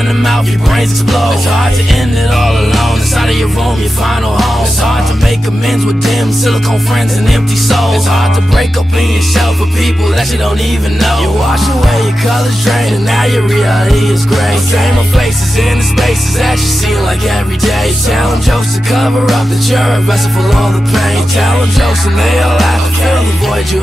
in the mouth, your brains explode. It's hard to end it all alone. Inside of your room, your final home. It's hard to make amends with dim silicone friends and empty souls. It's hard to break up in yourself with people that you don't even know. You wash away your colors drain, and now your reality is gray. Same old faces in the spaces that you see like every day. Telling jokes to cover up that you're a vessel full of the pain. Telling jokes and they all laugh, fill the void you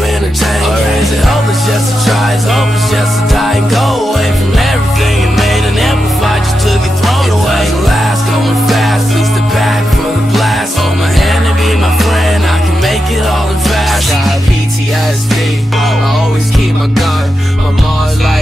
entertain. Or is it hopeless just to try? It's hopeless just to die and go away from everything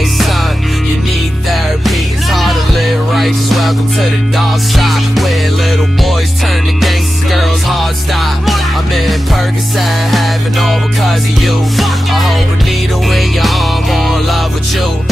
mom son, you need therapy. It's hard to live righteous. Welcome to the dark side, where little boys turn to gangsters, girls hard stop. I'm in Percocet, having all because of you. I hope a needle in your arm, all in love with you.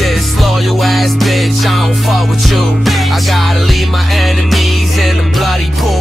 This loyal ass bitch, I don't fuck with you. I gotta leave my enemies in the bloody pool.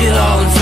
Get all in